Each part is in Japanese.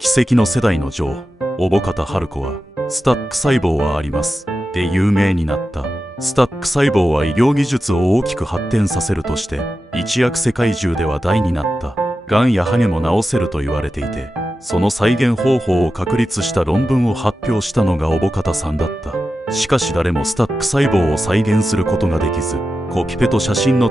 奇跡の世代の女王小保方春子はスタック細胞はありますで有名になった。スタック細胞は医療技術を大きく発展させるとして一躍世界中で話題になった。がんやハゲも治せると言われていてその再現方法を確立した論文を発表したのが小保方さんだった。しかし誰もスタック細胞を再現することができずコピペと写真の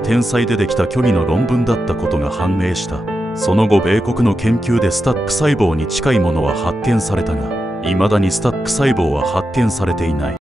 天才でできた虚偽の論文だったことが判明した。その後米国の研究でスタック細胞に近いものは発見されたが未だにスタック細胞は発見されていない。